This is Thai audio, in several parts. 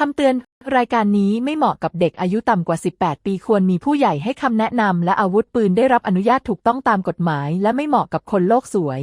คำเตือน รายการนี้ไม่เหมาะกับเด็กอายุต่ำกว่า 18 ปีควรมีผู้ใหญ่ให้คำแนะนำและอาวุธปืนได้รับอนุญาตถูกต้องตามกฎหมาย และไม่เหมาะกับคนโลกสวย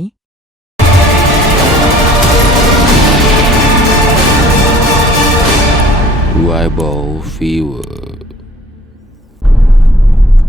Tribal Fever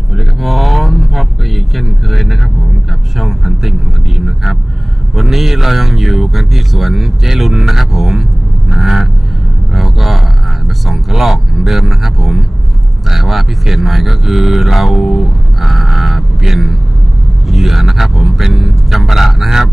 สวัสดีครับผมพบกันอีกเช่นเคยนะครับผมกับช่อง Hunting ของอดีมนะครับ วันนี้เรายังอยู่กันที่สวนเจรุนนะครับผมนะฮะ เราก็อาจไปส่องกระลอกเหมือนเดิมนะครับผม แต่ว่าพิเศษหน่อยก็คือเราาเปลี่ยนเหยื่อนะครับ ผมเป็นจำปาดะนะครับ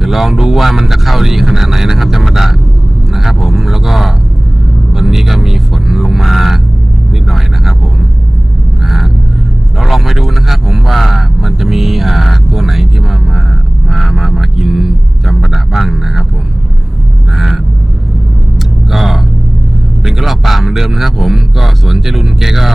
จะลองดูว่ามันจะเข้าดีขนาดไหนนะครับจำปาดะนะครับ ผมแล้วก็วันนี้ก็มีฝนลงมานิดหน่อยนะครับ ผมนะฮะเราลองไปดูนะครับ ผมว่ามันจะมีตัวไหนที่มามามามามากินจำปาดะบ้างนะครับ ผมนะฮะก็เป็นก รอบป่าเหมือนเดิมนะครับ ผมก็สวนเจรุนแกก็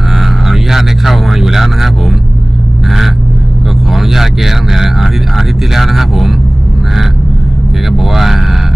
ออนุญาตให้เข้ามาอยู่แล้วนะครับผมนะฮะก็ขออนุญาตแกตั้งแต่อาทิตย์อาทิตย์ที่แล้วนะครับ ผมนะฮะแกก็บอกว่า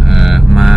เออมา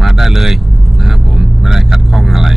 มาได้เลยนะครับ ผมไม่ได้ขัดข้องอะไร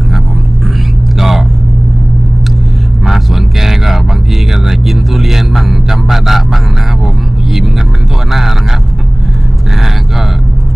นะครับ ผม ก็ มาสวนแกก็บางทีก็ได้กินทุเรียนบ้างจำปาดะบ้างนะครับ ผมยิ้มกันเป็นทั่วหน้านะครับ นะฮะก็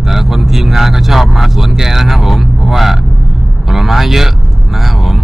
แต่ ละคนทีมงาก็ชอบมาสวนแกนะครับผม เพราะว่าผลไม้เยอะนะครับผม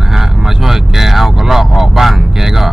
นะฮะมาช่วยแกเอากระลอกออกบ้าง แกก็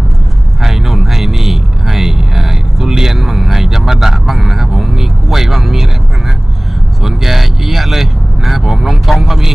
ให้นู่นให้นี่ให้ทุเรียนบ้างให้จำปาดะบ้างนะครับ ผมมีกล้วยบ้างมีอะไรบ้างนะสวนแกเยอะเลยนะครับผมลงกองก็มี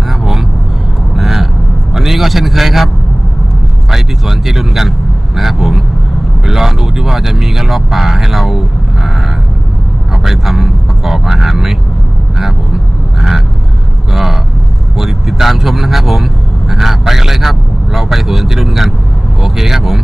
นะครับผมนะฮะวันนี้ก็เช่นเคยครับ ไปที่สวนเจรุนกันนะครับผมไปลองดูที่ว่าจะมีกระรอกป่าให้เราอ่าเอาไปทำประกอบอาหารไหม นะครับผมนะฮะก็โปรดติดตามชมนะครับผมนะฮะไปกันเลยครับ เราไปสวนเจรุนกัน โอเคครับผม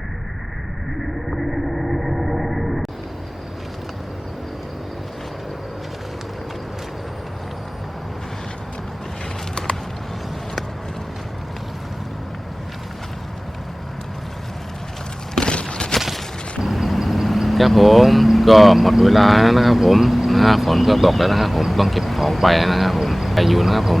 ครับผมก็หมดเวลาแล้วนะครับผมนะฮะฝนก็ตกแล้วนะครับผมต้องเก็บของไปนะครับผมไปอยู่นะครับผม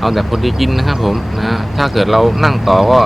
เอาแต่พอดีกินนะครับผมนะฮะถ้าเกิดเรานั่งต่อก็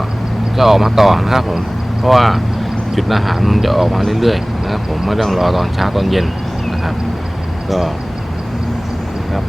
จะออกมาต่อนะครับผม เพราะว่าจุดอาหารมันจะออกมาเรื่อยๆนะครับผมไม่ต้องรอตอนเช้าตอนเย็นนะครับ ก็นะครับ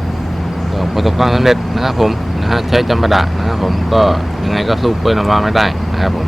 ก็ประสบความสำเร็จนะครับผมนะฮะใช้จำปาดะนะครับผมก็ยังไงก็สู้เปิ้ลนำว่าไม่ได้นะครับผม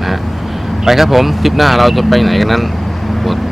นะฮะไปครับผมทริปหน้าเราจะไปไหนกันนั้น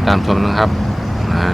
ตามชมนะครับนะฮะ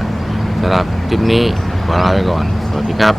สำหรับทริปนี้ขอลาไปก่อน สวัสดีครับ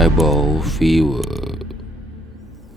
Tribal Fever.